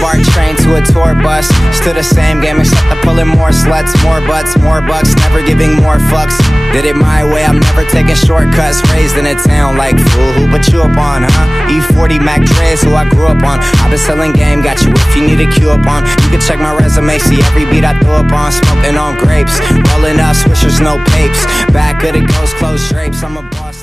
BART train to a tour bus. Still the same game, except I'm pulling more sluts, more butts, more bucks, never giving more fucks. Did it my way, I'm never taking shortcuts. Raised in a town like fool, who put you up on, huh? E40 Mac Dre's who I grew up on. I've been selling game, got you if you need a cue up on. You can check my resume, see every beat I throw up on. Smoking on grapes, rolling up swishers, no papes. Back of the ghost, closed drapes. I'm a boss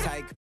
type.